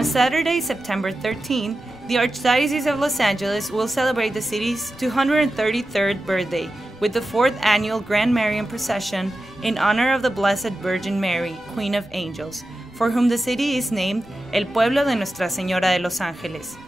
On Saturday, September 13, the Archdiocese of Los Angeles will celebrate the city's 233rd birthday with the fourth annual Grand Marian procession in honor of the Blessed Virgin Mary, Queen of Angels, for whom the city is named El Pueblo de Nuestra Señora de Los Ángeles.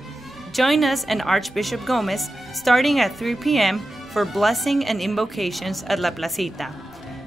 Join us and Archbishop Gomez starting at 3 p.m. for blessing and invocations at La Placita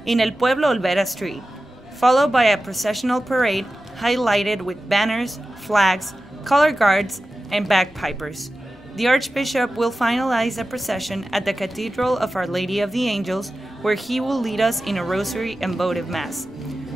in El Pueblo Olvera Street, followed by a processional parade highlighted with banners, flags, color guards, and bagpipers. The Archbishop will finalize the procession at the Cathedral of Our Lady of the Angels, where he will lead us in a rosary and votive mass.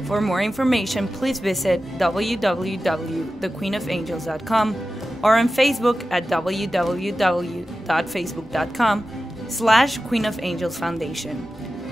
For more information, please visit www.thequeenofangels.com or on Facebook at www.facebook.com slash Queen of Angels Foundation.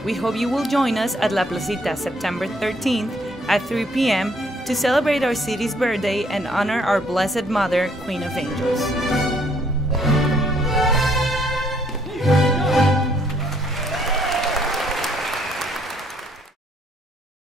We hope you will join us at La Placita September 13th at 3 p.m to celebrate our city's birthday and honor our Blessed Mother, Queen of Angels.